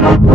Come on.